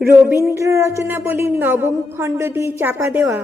রবীন্দ্র রচনাবলীর নবম খণ্ড দিয়ে চাপা দেওয়া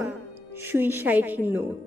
সুইসাইড নোট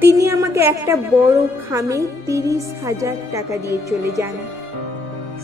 তিনি আমাকে একটা বড় খামে তিরিশ হাজার টাকা দিয়ে চলে যান।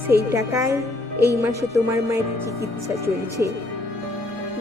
সেই টাকায় এই মাসে তোমার মায়ের চিকিৎসা চলছে।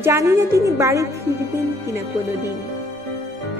জানি না তিনি বাড়ি ফিরবেন কিনা কোনোদিন।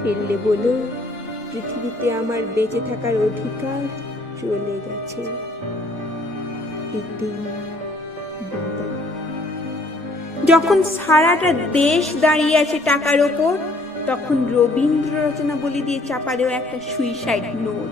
ফিরলে বলো, পৃথিবীতে আমার বেঁচে থাকার অধিকার চলে গেছে। যখন সারাটা দেশ দাঁড়িয়ে আছে টাকার ওপর তখন রবীন্দ্র রচনা বলি দিয়ে চাপা দেওয়া একটা সুইসাইড নোট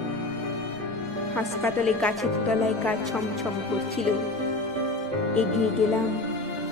হাসপাতালে গাছের তলায় গা ছমছম করছিল। এগিয়ে গেলাম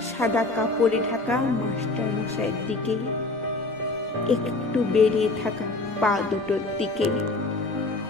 সাদা কাপড়ে ঢাকা মাস্টার মশাইয়ের দিকে। একটু বেরিয়ে থাকা পা দুটোর দিকে।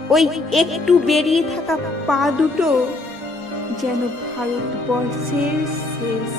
ওই একটু বেরিয়ে থাকা পা দুটো যেন ভারতবর্ষের শেষ